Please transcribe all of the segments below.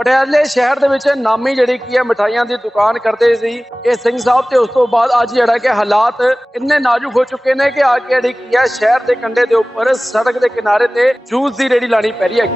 ਪਟਿਆਲੇ ਸ਼ਹਿਰ ਦੇ ਵਿੱਚ ਨਾਮੀ ਜਿਹੜੀ ਕੀ ਹੈ ਮਠਾਈਆਂ ਦੀ ਦੁਕਾਨ ਕਰਦੇ ਸੀ। ਇਹ ਸਿੰਘ ਸਾਹਿਬ ਤੇ ਉਸ ਤੋਂ ਬਾਅਦ ਅੱਜ ਜਿਹੜਾ ਕਿ ਹਾਲਾਤ ਇੰਨੇ ਨਾਜ਼ੁਕ ਹੋ ਚੁੱਕੇ ਨੇ ਕਿ ਆ ਕੇ ਜਿਹੜੀ ਕੀ ਹੈ ਸ਼ਹਿਰ ਦੇ ਕੰਢੇ ਦੇ ਉੱਪਰ ਸੜਕ ਦੇ ਕਿਨਾਰੇ ਤੇ ਜੂਸ ਦੀ ਰੇੜੀ ਲਾਣੀ ਪੈ ਰਹੀ ਹੈ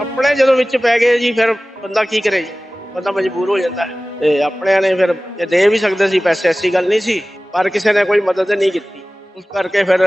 ਆਪਣੇ ਜਦੋਂ ਵਿੱਚ ਪੈ ਗਏ ਜੀ ਫਿਰ ਬੰਦਾ ਕੀ ਕਰੇ ਜੀ? ਬੰਦਾ ਮਜਬੂਰ ਹੋ ਜਾਂਦਾ ਹੈ। ਤੇ ਆਪਣਿਆਂ ਨੇ ਫਿਰ ਦੇ ਵੀ ਸਕਦੇ ਸੀ ਪੈਸੇ ਐਸੀ ਗੱਲ ਨਹੀਂ ਸੀ ਪਰ ਕਿਸੇ ਨੇ ਕੋਈ ਮਦਦ ਨਹੀਂ ਕੀਤੀ। ਉਸ ਕਰਕੇ ਫਿਰ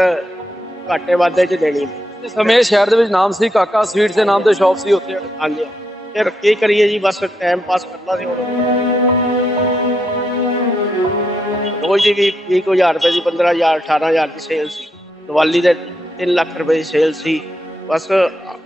ਘਾਟੇ ਵਾਧੇ ਚ ਦੇਣੀ ਸਮੇਂ ਸ਼ਹਿਰ ਦੇ ਵਿੱਚ ਨਾਮ ਸੀ ਕਾਕਾ ਸਵੀਟਸ ਦੇ ਨਾਮ ਤੇ ਸ਼ਾਪ ਸੀ ਉੱਥੇ। ਹਾਂਜੀ। ਫਿਰ ਕੀ ਕਰੀਏ ਜੀ ਬਸ ਟਾਈਮ ਪਾਸ ਕਰਨਾ ਸੀ ਹੁਣ ਰੋਜ਼ ਦੀ ਵੀ 20000 ਰੁਪਏ ਦੀ 15000 18000 ਦੀ ਸੇਲ ਸੀ ਦੀਵਾਲੀ ਦੇ 3 ਲੱਖ ਰੁਪਏ ਦੀ ਸੇਲ ਸੀ ਬਸ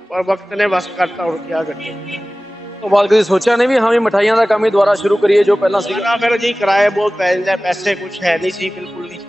ਪਰ ਵਕਤ ਨੇ ਬਸ ਕਰਤਾ ਹੁਣ ਕੀ ਕਰੀਏ ਉਸ ਤੋਂ ਬਾਅਦ ਕਦੀ ਸੋਚਿਆ ਨਹੀਂ ਵੀ ਹਾਂ ਵੀ ਮਠਾਈਆਂ ਦਾ ਕੰਮ ਹੀ ਦੁਬਾਰਾ ਸ਼ੁਰੂ ਕਰੀਏ ਜੋ ਪਹਿਲਾਂ ਸੀ ਸੀਗਾ ਫਿਰ ਜੀ ਕਿਰਾਏ ਬਹੁਤ ਪੈ ਜਾਂਦਾ ਪੈਸੇ ਕੁਝ ਹੈ ਨਹੀਂ ਸੀ ਬਿਲਕੁਲ ਨਹੀਂ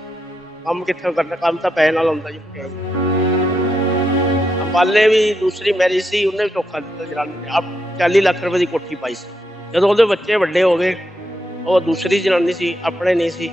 ਕੰਮ ਕਿੱਥੋਂ ਕਰਨਾ ਕੰਮ ਤਾਂ ਪੈਸੇ ਨਾਲ ਹੁੰਦਾ ਜੀ। ਅੰਬਾਲੇ ਵੀ ਦੂਸਰੀ ਮੈਰਿਜ ਸੀ ਉਹਨੇ ਵੀ ਧੋਖਾ ਦਿੱਤਾ ਜਨਾਨੀ ਨੇ। ਆਪ 40 ਲੱਖ ਰੁਪਏ ਦੀ ਕੋਠੀ ਪਾਈ ਸੀ। ਜਦੋਂ ਉਹਦੇ ਬੱਚੇ ਵੱਡੇ ਹੋ ਗਏ, ਉਹ ਦੂਸਰੀ ਜਨਾਨੀ ਸੀ, ਆਪਣੇ ਨਹੀਂ ਸੀ।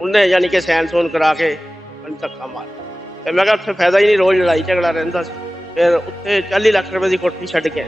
ਉਹਨੇ ਯਾਨੀ ਕਿ ਸੈਨ ਸੂਨ ਕਰਾ ਕੇ ਮੈਨੂੰ ਧੱਕਾ ਮਾਰਿਆ ਤੇ ਮੈਂ ਕਿਹਾ ਉੱਥੇ ਫਾਇਦਾ ਹੀ ਨਹੀਂ, ਰੋਜ਼ ਲੜਾਈ ਝਗੜਾ ਰਹਿੰਦਾ ਸੀ। ਫਿਰ ਉੱਥੇ 40 ਲੱਖ ਰੁਪਏ ਦੀ ਕੋਠੀ ਛੱਡ ਕੇ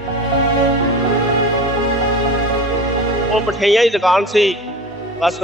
ਉਹ ਮਠਿਆਈਆਂ ਦੀ ਦੁਕਾਨ ਸੀ। ਬਸ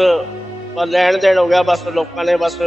ਲੈਣ ਦੇਣ ਹੋ ਗਿਆ, ਬਸ ਲੋਕਾਂ ਨੇ ਬਸ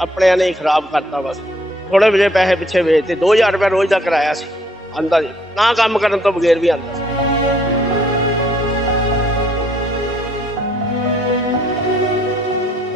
ਆਪਣਿਆਂ ਨੇ ਖਰਾਬ ਕਰਤਾ ਬਸ। ਥੋੜੇ ਵਜੇ ਪੈਸੇ ਪਿੱਛੇ ਵੇਚਤੇ। 2000 ਰੁਪਏ ਰੋਜ਼ ਦਾ ਕਿਰਾਇਆ ਸੀ। ਆਂਦਾ ਜੀ ਨਾ ਕੰਮ ਕਰਨ ਤੋਂ ਬਗੈਰ ਵੀ ਆਂਦਾ ਸੀ।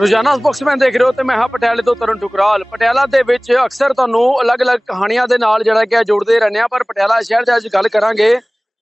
ਰੋਜ਼ਾਨਾ ਸਪੋਕਸਮੈਨ ਦੇਖ ਰਹੇ ਹੋ ਤੇ ਮੈਂ ਹਾਂ ਪਟਿਆਲੇ ਤੋਂ ਤਰਨ ਟੁਕਰਾਲ ਪਟਿਆਲਾ ਦੇ ਵਿੱਚ ਅਕਸਰ ਤੁਹਾਨੂੰ ਅਲੱਗ-ਅਲੱਗ ਕਹਾਣੀਆਂ ਦੇ ਨਾਲ ਜਿਹੜਾ ਕਿ ਜੁੜਦੇ ਰਹਿੰਦੇ ਆ ਪਰ ਪਟਿਆਲਾ ਸ਼ਹਿਰ ਦੇ ਅੱਜ ਗੱਲ ਕਰਾਂਗੇ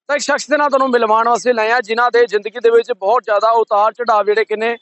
ਤਾਂ ਇੱਕ ਸ਼ਖਸ ਦੇ ਨਾਲ ਤੁਹਾਨੂੰ ਮਿਲਵਾਉਣ ਵਾਸਤੇ ਲਾਏ ਆ ਜਿਨ੍ਹਾਂ ਦੇ ਜ਼ਿੰਦਗੀ ਦੇ ਵਿੱਚ ਬਹੁਤ ਜ਼ਿਆਦਾ ਉਤਾਰ ਚੜਾਵ ਜਿਹੜੇ ਕਿਨੇ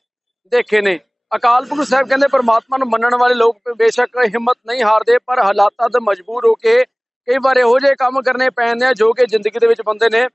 ਦੇਖੇ ਨੇ। ਅਕਾਲ ਪੁਰਖ ਸਾਹਿਬ ਕਹਿੰਦੇ, ਪਰਮਾਤਮਾ ਨੂੰ ਮੰਨਣ ਵਾਲੇ ਲੋਕ ਬੇਸ਼ੱਕ ਹਿੰਮਤ ਨਹੀਂ ਹਾਰਦੇ, ਪਰ ਹਾਲਾਤਾਂ ਤੋਂ ਮਜਬੂਰ ਹੋ ਕੇ ਕਈ ਵਾਰ ਇਹੋ ਜਿਹੇ ਕੰਮ ਕਰਨੇ ਪੈਂਦੇ ਆ, ਜੋ ਕਿ ਜ਼ਿੰਦਗੀ ਦੇ ਵਿੱਚ ਬੰਦੇ ਨੇ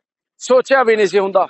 ਸੋਚਿਆ ਵੀ ਨਹੀਂ ਸੀ ਹੁੰਦਾ।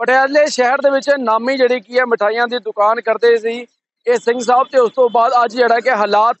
ਪਟਿਆਲੇ ਸ਼ਹਿਰ ਦੇ ਵਿੱਚ ਨਾਮੀ ਜਿਹੜੀ ਕੀ ਹੈ, ਮਠਾਈਆਂ ਦੀ ਦੁਕਾਨ ਕਰਦੇ ਸੀ। ਇਹ ਸਿੰਘ ਸਾਹਿਬ ਤੇ ਉਸ ਤੋਂ ਬਾਅਦ ਅੱਜ ਜਿਹੜਾ ਕਿ ਹਾਲਾਤ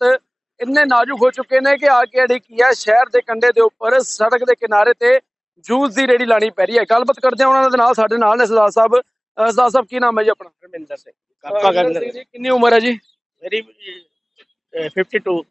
ਇੰਨੇ ਨਾਜ਼ੁਕ ਹੋ ਚੁੱਕੇ ਨੇ ਕਿ ਆ ਕੇ ਜਿਹੜੀ ਕੀ ਹੈ ਸ਼ਹਿਰ ਦੇ ਕੰਢੇ ਦੇ ਉੱਪਰ ਸੜਕ ਦੇ ਕਿਨਾਰੇ ਤੇ ਜੂਸ ਦੀ ਰੇੜੀ ਲਾਣੀ ਪੈ ਰਹੀ ਹੈ। ਗੱਲਬਾਤ ਕਰਦੇ ਹਾਂ ਉਹਨਾਂ ਦੇ ਨਾਲ ਸਾਡੇ ਨਾਲ ਨੇ ਸਰਦਾਰ ਸਾਹਿਬ। ਸਰਦਾਰ ਸਾਹਿਬ ਕੀ ਨਾਮ ਹੈ ਜੀ ਆਪਣਾ? ਰਮਿੰਦਰ ਸਿੰਘ। ਕਾਕਾ ਗੰਦਰ ਜੀ, ਕਿੰਨੀ ਉਮਰ ਹੈ ਜੀ? ਮੇਰੀ ਅਹ, 52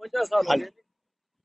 52 ਸਾਲ ਹੋ ਗਏ।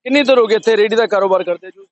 ਕਿੰਨੀ ਦੇਰ ਹੋ ਗਈ ਇੱਥੇ ਰੇੜੀ ਦਾ ਕਾਰੋਬਾਰ ਕਰਦੇ ਜੂਸ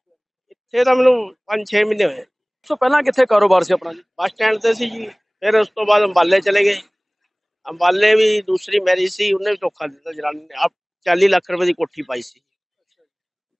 ਇੱਥੇ ਤਾਂ ਮੈਨੂੰ 5-6 ਮਹੀਨੇ ਹੋਏ। ਉਸ ਤੋਂ ਪਹਿਲਾਂ ਕਿੱਥੇ ਕਾਰੋਬਾਰ ਸੀ ਆਪਣਾ ਜੀ? ਬੱਸ ਸਟੈਂਡ ਤੇ ਸੀ ਜੀ। ਫਿਰ ਉਸ ਤੋਂ ਬਾਅਦ ਅੰਬਾਲੇ ਚਲੇ ਗਏ। ਅੰਬਾਲੇ ਵੀ ਦੂਸਰੀ ਮੈਰਿਜ ਸੀ ਉਹਨੇ ਵੀ ਧੋਖਾ ਦਿੱਤਾ ਜਨਾਨੀ ਨੇ। ਆਪ 40 ਲੱਖ ਰੁਪਏ ਦੀ ਕੋਠੀ ਪਾਈ ਸੀ।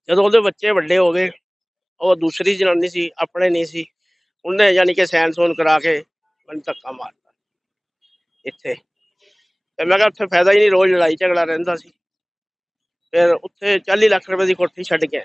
ਜਦੋਂ ਉਹਦੇ ਬੱਚੇ ਵੱਡੇ ਹੋ ਗਏ ਉਹ ਦੂਸਰੀ ਜਨਾਨੀ ਸੀ ਆਪਣੇ ਨਹੀਂ ਸੀ। ਉਹਨੇ ਯਾਨੀ ਕਿ ਸੈਨ ਸੂਨ ਕਰਾ ਕੇ ਮੈਨੂੰ ਧੱਕਾ ਮਾਰਤਾ। ਇੱਥੇ। ਤੇ ਮੈਂ ਕਿਹਾ ਉੱਥੇ ਫਾਇਦਾ ਹੀ ਨਹੀਂ ਰੋਜ਼ ਲੜਾਈ ਝਗੜਾ ਰਹਿੰਦਾ ਸੀ। ਫਿਰ ਉੱਥੇ 40 ਲੱਖ ਰੁਪਏ ਦੀ ਕੋਠੀ ਛੱਡ ਕੇ।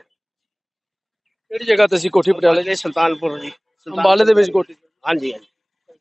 ਕਿਹੜੀ ਜਗ੍ਹਾ ਤੇ ਸੀ ਕੋਠੀ ਪਟਿਆਲੇ? ਦੇ ਸੁਲਤਾਨਪੁਰ ਜੀ। ਅੰਬਾਲੇ ਦੇ ਵਿੱਚ ਕੋਠੀ ਹਾਂਜੀ ਹਾਂਜੀ।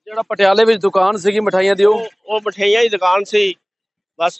ਜਿਹੜਾ ਪਟਿਆਲੇ ਵਿੱਚ ਦੁਕਾਨ ਸੀਗੀ ਮਠਾਈਆਂ ਦੀ ਉਹ? ਮਠਿਆਈਆਂ ਦੀ ਦੁਕਾਨ ਸੀ। ਬਸ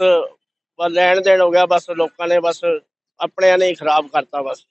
ਬਸ ਲੈਣ ਦੇਣ ਹੋ ਗਿਆ ਬਸ ਲੋਕਾਂ ਨੇ ਬਸ ਆਪਣਿਆਂ ਨੇ ਹੀ ਖਰਾਬ ਕਰਤਾ ਬਸ।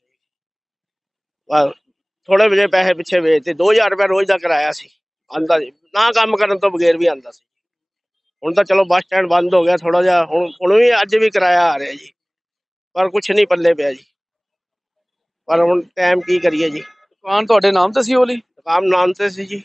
ਬਸ ਥੋੜੇ ਵਜੇ ਪੈਸੇ ਪਿੱਛੇ ਵੇਚਤੇ 2000 ਰੁਪਏ ਰੋਜ਼ ਦਾ ਕਿਰਾਇਆ ਸੀ। ਆਂਦਾ ਜੀ ਨਾ ਕੰਮ ਕਰਨ ਤੋਂ ਬਗੈਰ ਵੀ ਆਂਦਾ ਸੀ। ਹੁਣ ਤਾਂ ਚਲੋ ਬੱਸ ਸਟੈਂਡ ਬੰਦ ਹੋ ਗਿਆ ਥੋੜਾ ਜਿਹਾ ਹੁਣ ਹੁਣ ਵੀ ਅੱਜ ਵੀ ਕਿਰਾਇਆ ਆ ਰਿਹਾ ਜੀ। ਪਰ ਕੁਛ ਨਹੀਂ ਪੱਲੇ ਪਿਆ ਜੀ। ਪਰ ਹੁਣ ਟਾਈਮ ਕੀ ਕਰੀਏ ਜੀ। ਦੁਕਾਨ ਤੁਹਾਡੇ ਨਾਮ ਤੇ ਸੀ ਉਹ ਲਈ ਦੁਕਾਨ ਨਾਮ ਤੇ ਸੀ ਜੀ।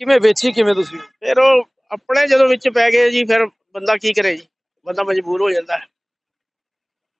ਕਿਵੇਂ ਵੇਚੀ ਕਿਵੇਂ ਤੁਸੀਂ? ਫਿਰ ਉਹ ਆਪਣੇ ਜਦੋਂ ਵਿੱਚ ਪੈ ਗਏ ਜੀ ਫਿਰ ਬੰਦਾ ਕੀ ਕਰੇ ਜੀ? ਬੰਦਾ ਮਜਬੂਰ ਹੋ ਜਾਂਦਾ। ਹੈ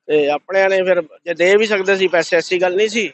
ਤੇ ਆਪਣਿਆਂ ਨੇ ਫਿਰ ਜੇ ਦੇ ਵੀ ਸਕਦੇ ਸੀ ਪੈਸੇ ਐਸੀ ਗੱਲ ਨਹੀਂ ਸੀ।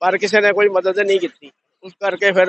ਪਰ ਕਿਸੇ ਨੇ ਕੋਈ ਮਦਦ ਨਹੀਂ ਕੀਤੀ। ਉਸ ਕਰਕੇ ਫਿਰ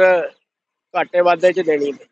ਘਾਟੇ ਵਾਧੇ ਚ ਦੇਣੀ ਪਈ।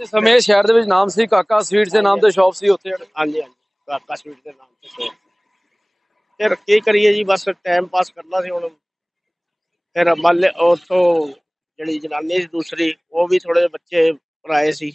ਇਸ ਸਮੇਂ ਸ਼ਹਿਰ ਦੇ ਵਿੱਚ ਨਾਮ ਸੀ ਕਾਕਾ ਸਵੀਟਸ ਦੇ ਨਾਮ ਤੇ ਸ਼ਾਪ ਸੀ ਉੱਥੇ। ਹਾਂਜੀ ਹਾਂਜੀ। ਕਾਕਾ ਸਵੀਟ ਦੇ ਨਾਮ ਤੇ। ਫਿਰ ਕੀ ਕਰੀਏ ਜੀ ਬਸ ਟਾਈਮ ਪਾਸ ਕਰਨਾ ਸੀ ਹੁਣ। ਫਿਰ ਮੱਲ ਉਥੋਂ ਜਿਹੜੀ ਜਨਾਨੀ ਸੀ ਦੂਸਰੀ ਉਹ ਵੀ ਥੋੜੇ ਬੱਚੇ ਪਰਾਏ ਸੀ।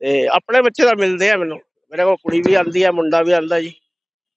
ਤੇ ਆਪਣੇ ਬੱਚੇ ਤਾਂ ਮਿਲਦੇ ਆ ਮੈਨੂੰ। ਮੇਰੇ ਕੋਲ ਕੁੜੀ ਵੀ ਆਂਦੀ ਆ ਮੁੰਡਾ ਵੀ ਆਂਦਾ ਜੀ।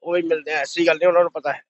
ਉਹ ਵੀ ਮਿਲਦੇ ਆ ਐਸੀ ਗੱਲ ਨਹੀਂ ਉਹਨਾਂ ਨੂੰ ਪਤਾ। ਹੈ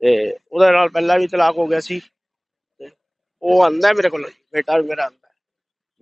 ਤੇ ਉਹਦੇ ਨਾਲ ਪਹਿਲਾਂ ਵੀ ਤਲਾਕ ਹੋ ਗਿਆ ਸੀ। ਉਹ ਆਂਦਾ ਮੇਰੇ ਕੋਲ ਬੇਟਾ ਵੀ ਮੇਰਾ ਆਂਦਾ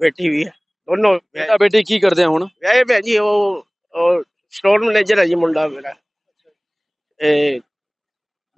ਬੇਟੀ ਵੀ ਹੈ ਦੋਨੋਂ ਬੇਟਾ ਬੇਟੀ ਕੀ ਕਰਦੇ ਆ ਹੁਣ? ਵਿਆਹੇ ਭੈਣ ਜੀ ਉਹ ਉਹ ਸਟੋਰ ਮੈਨੇਜਰ ਹੈ ਜੀ ਮੁੰਡਾ ਮੇਰਾ। ਇਹ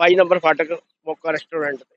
22 ਨੰਬਰ ਫਾਟਕ ਮੋਕਾ ਰੈਸਟੋਰੈਂਟ ਤੇ।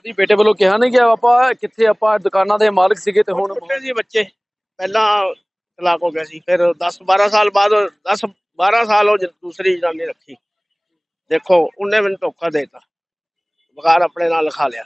ਕਦੀ ਬੇਟੇ ਵੱਲੋਂ ਕਿਹਾ ਨਹੀਂ ਗਿਆ, ਆਪਾਂ ਕਿੱਥੇ ਆਪਾਂ ਦੁਕਾਨਾਂ ਦੇ ਮਾਲਕ ਸੀਗੇ ਤੇ ਹੁਣ ਛੋਟੇ ਸੀ ਬੱਚੇ, ਪਹਿਲਾਂ ਤਲਾਕ ਹੋ ਗਿਆ ਸੀ, ਫਿਰ 10 12 ਸਾਲ ਬਾਅਦ 10 12 ਸਾਲ ਉਹ ਦੂਸਰੀ ਜਨਾਨੀ ਰੱਖੀ। ਦੇਖੋ, ਉਹਨੇ ਮੈਨੂੰ ਧੋਖਾ ਦੇਤਾ। ਬਗਾਰ ਆਪਣੇ ਨਾਲ ਲਿਖਾ ਲਿਆ।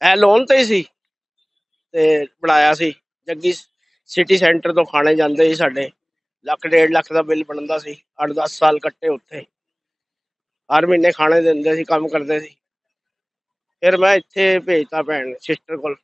ਇਹ ਲੋਨ ਤੇ ਹੀ ਸੀ ਤੇ ਬਣਾਇਆ ਸੀ। ਜੱਗੀ ਸਿਟੀ ਸੈਂਟਰ ਤੋਂ ਖਾਣੇ ਜਾਂਦੇ ਸੀ ਸਾਡੇ। ਲੱਖ, ਡੇਢ ਲੱਖ ਦਾ ਬਿੱਲ ਬਣਦਾ ਸੀ। 8-10 ਸਾਲ ਕੱਟੇ ਉੱਥੇ। ਹਰ ਮਹੀਨੇ ਖਾਣੇ ਦਿੰਦੇ ਸੀ, ਕੰਮ ਕਰਦੇ ਸੀ। ਫਿਰ ਮੈਂ ਇੱਥੇ ਭੇਜਤਾ ਭੈਣ ਸਿਸਟਰ ਕੋਲ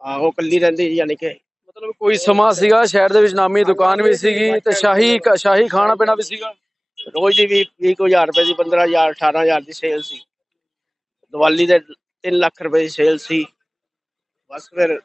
ਆਹੋ ਕੱਲੀ ਰਹਿੰਦੀ ਯਾਨੀ ਕਿ ਮਤਲਬ ਕੋਈ ਸਮਾਂ ਸੀਗਾ ਸ਼ਹਿਰ ਦੇ ਵਿੱਚ ਨਾਮੀ ਦੁਕਾਨ ਵੀ ਸੀਗੀ ਤੇ ਸ਼ਾਹੀ ਸ਼ਾਹੀ ਖਾਣਾ ਪੀਣਾ ਵੀ ਸੀਗਾ ਰੋਜ਼ ਦੀ ਵੀ 20000 ਰੁਪਏ ਦੀ 15000 18000 ਦੀ ਸੇਲ ਸੀ ਦੀਵਾਲੀ ਦੇ 3 ਲੱਖ ਰੁਪਏ ਦੀ ਸੇਲ ਸੀ ਬਸ ਫਿਰ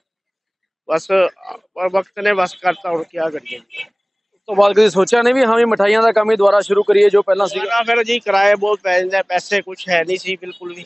ਬਸ ਅ- ਵਕਤ ਨੇ ਬਸ ਕਰਤਾ ਹੁਣ ਕੀ ਕਰੀਏ ਉਸ ਤੋਂ ਬਾਅਦ ਕਦੀ ਸੋਚਿਆ ਨਹੀਂ ਵੀ ਹਾਂ ਵੀ ਮਠਾਈਆਂ ਦਾ ਕੰਮ ਹੀ ਦੁਬਾਰਾ ਸ਼ੁਰੂ ਕਰੀਏ ਜੋ ਪਹਿਲਾਂ ਸੀਗਾ ਸੀਗਾ ਫਿਰ ਜੀ ਕਿਰਾਏ ਬਹੁਤ ਪੈ ਜਾਂਦਾ ਪੈਸੇ ਕੁਝ ਹੈ ਨਹੀਂ ਸੀ ਬਿਲਕੁਲ ਵੀ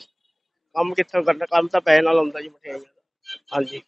ਕੰਮ ਕਿੱਥੋਂ ਕਰਨਾ ਕੰਮ ਤਾਂ ਪੈਸੇ ਨਾਲ ਹੁੰਦਾ ਜੀ ਮਠਿਆਈਆਂ ਦਾ। ਹਾਂਜੀ।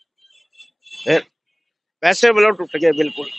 ਫਿਰ ਪੈਸੇ ਵੱਲੋਂ ਟੁੱਟ ਗਏ ਬਿਲਕੁਲ।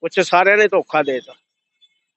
ਕੁਛ ਸਾਰਿਆਂ ਨੇ ਧੋਖਾ ਦੇਤਾ।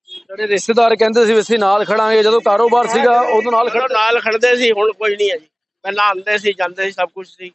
ਜਿਹੜੇ ਰਿਸ਼ਤੇਦਾਰ ਕਹਿੰਦੇ ਸੀ ਵੀ ਅਸੀਂ ਨਾਲ ਖੜਾਂਗੇ ਜਦੋਂ ਕਾਰੋਬਾਰ ਸੀਗਾ ਉਦੋਂ ਨਾਲ ਖੜ ਨਾਲ ਖੜਦੇ ਸੀ ਹੁਣ ਕੋਈ ਨਹੀਂ ਹੈ ਜੀ। ਪਹਿਲਾਂ ਆਉਂਦੇ ਸੀ ਜਾਂਦੇ ਸੀ ਸਭ ਕੁਝ ਸੀ।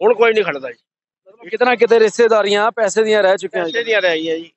ਹੁਣ ਕੋਈ ਨਹੀਂ ਖੜਦਾ ਜੀ। ਕਿਤੇ ਨਾ ਕਿਤੇ ਰਿਸ਼ਤੇਦਾਰੀਆਂ ਪੈਸੇ ਦੀਆਂ ਰਹਿ ਚੁੱਕੀਆਂ ਪੈਸੇ ਦੀਆਂ ਰਹਿ ਗਈਆਂ ਜੀ।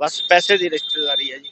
ਬਸ ਪੈਸੇ ਦੀ ਰਿਸ਼ਤੇਦਾਰੀ ਹੈ ਜੀ।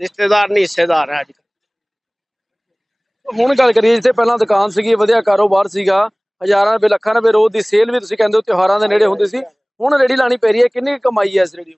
ਰਿਸ਼ਤੇਦਾਰ ਨਹੀਂ ਹਿੱਸੇਦਾਰ ਹੈ ਅੱਜ ਹੁਣ ਗੱਲ ਕਰੀਏ, ਜਿੱਥੇ ਪਹਿਲਾਂ ਦੁਕਾਨ ਸੀਗੀ, ਵਧੀਆ ਕਾਰੋਬਾਰ ਸੀਗਾ। ਹਜ਼ਾਰਾਂ ਰੁਪਏ, ਲੱਖਾਂ ਰੁਪਏ ਰੋਜ਼ ਦੀ ਸੇਲ ਵੀ ਤੁਸੀਂ ਕਹਿੰਦੇ ਹੋ, ਤਿਉਹਾਰਾਂ ਦੇ ਨੇੜੇ ਹੁੰਦੀ ਸੀ। ਹੁਣ ਰੇੜੀ ਲਾਣੀ ਪੈ ਰਹੀ ਹੈ, ਕਿੰਨੀ ਕਮਾਈ ਹੈ ਇਸ ਰੇੜੀ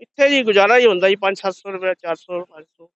ਇੱਥੇ ਜੀ ਗੁਜ਼ਾਰਾ ਹੀ ਹੁੰਦਾ ਜੀ 5-700 ਰੁਪਏ 400 500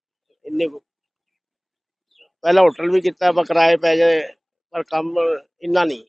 ਇੰਨੇ ਕੁ। ਪਹਿਲਾਂ ਹੋਟਲ ਵੀ ਕੀਤਾ ਪਰ ਕਿਰਾਏ ਪੈ ਜਾਏ ਪਰ ਕੰਮ ਇੰਨਾ ਨਹੀਂ।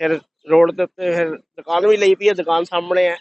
ਫਿਰ ਰੋਡ ਦੇ ਉੱਤੇ ਫਿਰ ਦੁਕਾਨ ਵੀ ਲਈ ਪਈ ਹੈ, ਦੁਕਾਨ ਸਾਹਮਣੇ ਹੈ।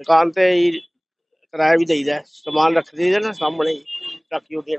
ਦੁਕਾਨ ਤੇ ਹੀ ਕਿਰਾਇਆ ਵੀ ਦੇਈਦਾ ਹੈ। ਸਮਾਨ ਰੱਖ ਦਈਦਾ ਨਾ, ਸਾਹਮਣੇ ਟਾਕੀ ਉਹਦੀ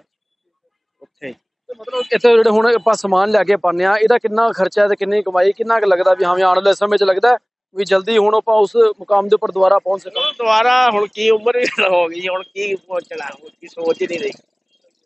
ਉੱਥੇ ਮਤਲਬ ਇੱਥੇ ਜਿਹੜੇ ਹੁਣ ਆਪਾਂ ਸਮਾਨ ਲੈ ਕੇ ਪਾਉਂਦੇ ਆ ਇਹਦਾ ਕਿੰਨਾ ਖਰਚਾ ਹੈ ਤੇ ਕਿੰਨੀ ਕਮਾਈ ਕਿੰਨਾ ਕੁ ਲੱਗਦਾ ਵੀ ਹਾਂ ਵੀ ਆਉਣ ਵਾਲੇ ਸਮੇਂ 'ਚ ਲੱਗਦਾ ਵੀ ਜਲਦੀ ਹੁਣ ਆਪਾਂ ਉਸ ਮੁਕਾਮ ਦੇ ਉੱਪਰ ਦੁਬਾਰਾ ਪਹੁੰਚ ਸਕਾਂ ਦੁਬਾਰਾ ਹੁਣ ਕੀ ਉਮਰ ਹੋ ਗਈ ਹੁਣ ਕੀ ਪਹੁੰਚਣਾ ਹੁਣ ਕੀ ਸੋਚ ਹੀ ਨਹੀਂ ਰਹੀ।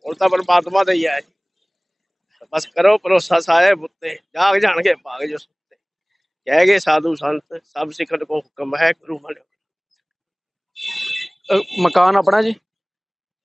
ਹੁਣ ਤਾਂ ਪਰਮਾਤਮਾ ਦਾ ਹੀ ਹੈ ਬਸ ਕਰੋ ਭਰੋਸਾ ਸਾਹਿਬ ਉੱਤੇ ਜਾਗ ਜਾਣਗੇ ਭਾਗ ਜੋ ਸੁੱਤੇ। ਕਹਿ ਗਏ ਸਾਧੂ ਸੰਤ ਸਭ ਸਿੱਖਣ ਕੋ ਹੁਕਮ ਹੈ ਗੁਰੂ ਮਨਿਓ ਅ, ਮਕਾਨ ਆਪਣਾ ਜੀ?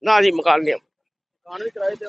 ਨਾ ਜੀ ਮਕਾਨ ਨਹੀਂ ਮਕਾਨ ਵੀ ਕਿਰਾਏ ਤੇ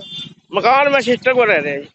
ਮਕਾਨ ਮੈਂ ਸਿਸਟਰ ਕੋਲ ਰਹਿ ਰਿਹਾ ਜੀ।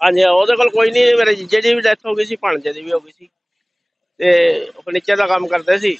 ਹਾਂਜੀ ਉਹਦੇ ਕੋਲ ਕੋਈ ਨਹੀਂ ਮੇਰੇ ਜੀਜੇ ਦੀ ਵੀ ਡੈਥ ਹੋ ਗਈ ਸੀ ਭਾਣਜੇ ਦੀ ਵੀ ਹੋ ਗਈ ਸੀ। ਤੇ ਫਰਨੀਚਰ ਦਾ ਕੰਮ ਕਰਦੇ ਸੀ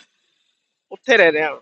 ਉੱਥੇ ਰਹਿ ਰਿਹਾ।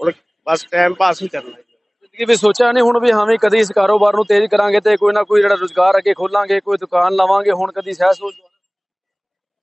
ਹੁਣ ਬਸ ਟਾਈਮ ਪਾਸ ਹੀ ਕਰਨਾ ਜ਼ਿੰਦਗੀ ਵੀ ਸੋਚਿਆ ਨਹੀਂ ਹੁਣ ਵੀ ਹਾਂ ਵੀ ਕਦੀ ਇਸ ਕਾਰੋਬਾਰ ਨੂੰ ਤੇਜ਼ ਕਰਾਂਗੇ ਤੇ ਕੋਈ ਨਾ ਕੋਈ ਜਿਹੜਾ ਰੁਜ਼ਗਾਰ ਅੱਗੇ ਖੋਲਾਂਗੇ ਕੋਈ ਦੁਕਾਨ ਲਾਵਾਂਗੇ ਹੁਣ ਕਦੀ ਸਹਿ ਸੋਚ।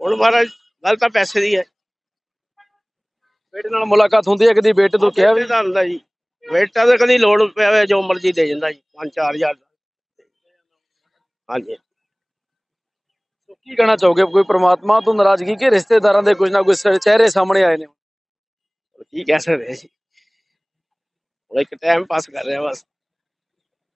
ਹੁਣ ਮਹਾਰਾਜ ਗੱਲ ਤਾਂ ਪੈਸੇ ਦੀ ਹੈ। ਬੇਟੇ ਨਾਲ ਮੁਲਾਕਾਤ ਹੁੰਦੀ ਹੈ ਕਦੀ ਬੇਟੇ ਤੋਂ ਕਿਹਾ ਵੀ ਹੁੰਦਾ ਜੀ। ਬੇਟਾ ਤਾਂ ਕਦੀ ਲੋੜ ਪਵੇ ਜੋ ਮਰਜ਼ੀ ਦੇ ਜਾਂਦਾ ਜੀ 5-4000 ਹਾਂਜੀ। ਕੀ ਕਹਿਣਾ ਚਾਹੋਗੇ? ਕੋਈ ਪ੍ਰਮਾਤਮਾ ਤੋਂ ਨਾਰਾਜ਼ਗੀ ਕਿ ਰਿਸ਼ਤੇਦਾਰਾਂ ਦੇ ਕੁਝ ਨਾ ਕੁਝ ਚਿਹਰੇ ਸਾਹਮਣੇ ਆਏ ਨੇ? ਕੀ ਕਹਿ ਸਕਦੇ ਜੀ? ਹੁਣ ਇੱਕ ਟਾਈਮ ਪਾਸ ਕਰ ਰਿਹਾ ਬਸ।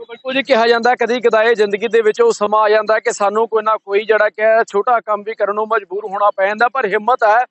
ਬਿਲਕੁਲ ਜੀ ਕਿਹਾ ਜਾਂਦਾ ਕਦੀ ਕਦਾਏ ਜ਼ਿੰਦਗੀ ਦੇ ਵਿੱਚ ਉਹ ਸਮਾਂ ਆ ਜਾਂਦਾ ਕਿ ਸਾਨੂੰ ਕੋਈ ਨਾ ਕੋਈ ਜਿਹੜਾ ਕਿ ਛੋਟਾ ਕੰਮ ਵੀ ਕਰਨ ਨੂੰ ਮਜਬੂਰ ਹੋਣਾ ਪੈ ਜਾਂਦਾ ਪਰ ਹਿੰਮਤ ਹੈ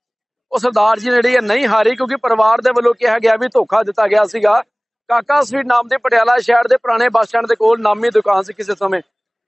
ਉਹ ਸਰਦਾਰ ਜੀ ਨੇ ਜਿਹੜੀ ਹੈ ਨਹੀਂ ਹਾਰੀ, ਕਿਉਂਕਿ ਪਰਿਵਾਰ ਦੇ ਵੱਲੋਂ ਕਿਹਾ ਗਿਆ ਵੀ ਧੋਖਾ ਦਿੱਤਾ ਗਿਆ ਸੀਗਾ। ਕਾਕਾ ਸਵੀਟ ਨਾਮ ਦੇ ਪਟਿਆਲਾ ਸ਼ਹਿਰ ਦੇ ਪੁਰਾਣੇ ਬੱਸ ਸਟੈਂਡ ਦੇ ਕੋਲ ਨਾਮੀ ਦੁਕਾਨ ਸੀ ਕਿਸੇ ਸਮੇਂ।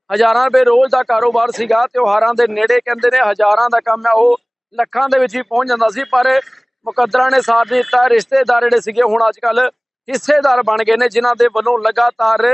ਹਜ਼ਾਰਾਂ ਰੁਪਏ ਰੋਜ਼ ਦਾ ਕਾਰੋਬਾਰ ਸੀਗਾ, ਤਿਉਹਾਰਾਂ ਦੇ ਨੇੜੇ ਕਹਿੰਦੇ ਨੇ ਹਜ਼ਾਰਾਂ ਦਾ ਕੰਮ ਹੈ ਉਹ ਲੱਖਾਂ ਦੇ ਵਿੱਚ ਹੀ ਪਹੁੰਚ ਜਾਂਦਾ ਸੀ, ਪਰ ਮੁਕੱਦਰਾਂ ਨੇ ਸਾਥ ਦਿੱਤਾ, ਰਿਸ਼ਤੇਦਾਰ ਜਿਹੜੇ ਸੀਗੇ ਹੁਣ ਅੱਜ ਕੱਲ ਹਿੱਸੇਦਾਰ ਬਣ ਗਏ ਨੇ, ਜਿਨ੍ਹਾਂ ਦੇ ਵੱਲੋਂ ਲਗਾਤਾਰ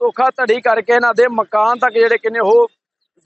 ਧੋਖਾ ਧੜੀ ਕਰਕੇ ਇਹਨਾਂ ਦੇ ਮਕਾਨ ਤੱਕ ਜਿਹੜੇ ਕਿਨੇ ਉਹ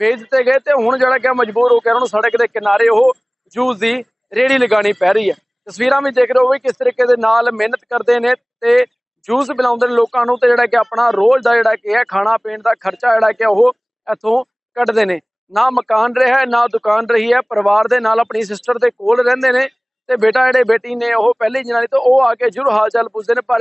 ਵੇਚ ਦਿੱਤੇ ਗਏ, ਤੇ ਹੁਣ ਜਿਹੜਾ ਕਿ ਮਜਬੂਰ ਹੋ ਕੇ ਉਹਨਾਂ ਨੂੰ ਸੜਕ ਦੇ ਕਿਨਾਰੇ ਉਹ ਜੂਸ ਦੀ ਰੇੜੀ ਲਗਾਣੀ ਪੈ ਰਹੀ ਹੈ। ਤਸਵੀਰਾਂ ਵੀ ਦੇਖ ਰਹੇ ਹੋ ਵੀ ਕਿਸ ਤਰੀਕੇ ਦੇ ਨਾਲ ਮਿਹਨਤ ਕਰਦੇ ਨੇ ਤੇ ਜੂਸ ਪਿਲਾਉਂਦੇ ਨੇ ਲੋਕਾਂ ਨੂੰ ਤੇ ਜਿਹੜਾ ਕਿ ਆਪਣਾ ਰੋਜ਼ ਦਾ ਜਿਹੜਾ ਕਿ ਹੈ ਖਾਣਾ ਪੀਣ ਦਾ ਖਰਚਾ ਜਿਹੜਾ ਕਿ ਉਹ ਇੱਥੋਂ ਕੱਢਦੇ ਨੇ। ਨਾ ਮਕਾਨ ਰਿਹਾ, ਨਾ ਦੁਕਾਨ ਰਹੀ ਹੈ, ਪਰਿਵਾਰ ਦੇ ਨਾਲ ਆਪਣੀ ਸਿਸਟਰ ਦੇ ਕੋਲ ਰਹਿੰਦੇ ਨੇ ਤੇ ਬੇਟਾ ਜਿਹੜੇ ਬੇਟੀ ਨੇ ਉਹ ਪਹਿਲੀ ਜਨਾਨੀ ਤੋਂ ਉਹ ਆ ਕੇ ਜਰੂਰ ਹਾਲ ਚਾਲ ਪੁੱਛਦੇ ਨੇ, ਪਰ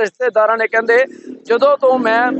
ਰਿਸ਼ਤੇਦਾਰਾਂ ਨੇ ਕਹਿੰਦੇ, ਜਦੋਂ ਤੋਂ ਮੈਂ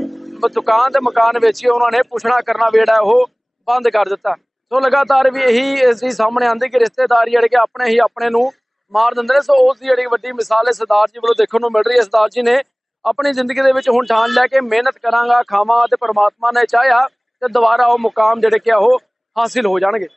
ਦੁਕਾਨ ਤੇ ਮਕਾਨ ਵੇਚੀ, ਉਹਨਾਂ ਨੇ ਪੁੱਛਣਾ ਕਰਨਾ ਵੀ ਜਿਹੜਾ ਉਹ ਬੰਦ ਕਰ ਦਿੱਤਾ। ਸੋ ਲਗਾਤਾਰ ਵੀ ਇਹੀ ਇਸ ਦੀ ਸਾਹਮਣੇ ਆਉਂਦੀ ਕਿ ਰਿਸ਼ਤੇਦਾਰ ਜਿਹੜੇ ਕਿ ਆਪਣੇ ਹੀ ਆਪਣੇ ਨੂੰ ਮਾਰ ਦਿੰਦੇ ਨੇ। ਸੋ ਉਸ ਦੀ ਜਿਹੜੀ ਵੱਡੀ ਮਿਸਾਲ ਹੈ ਸਰਦਾਰ ਜੀ ਵੱਲੋਂ ਦੇਖਣ ਨੂੰ ਮਿਲ ਰਹੀ ਹੈ। ਸਰਦਾਰ ਜੀ ਨੇ ਆਪਣੀ ਜ਼ਿੰਦਗੀ ਦੇ ਵਿੱਚ ਹੁਣ ਠਾਣ ਲੈ ਕੇ ਮਿਹਨਤ ਕਰਾਂਗਾ, ਖਾਵਾਂ ਤੇ ਪਰਮਾਤਮਾ ਨੇ ਚਾਹਿਆ ਤੇ ਦੁਬਾਰਾ ਉਹ ਮੁਕਾਮ ਜਿਹੜੇ ਕਿ ਉਹ ਹਾਸਿਲ ਹੋ ਜਾਣਗੇ।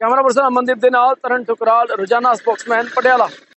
ਕੈਮਰਾ ਪਰਸਨ ਅਮਨਦੀਪ ਦੇ ਨਾਲ ਤਰਨ ਠੁਕਰਾਲ, ਰੋਜ਼ਾਨਾ ਸਪੋਕਸਮੈਨ ਪਟਿਆਲਾ।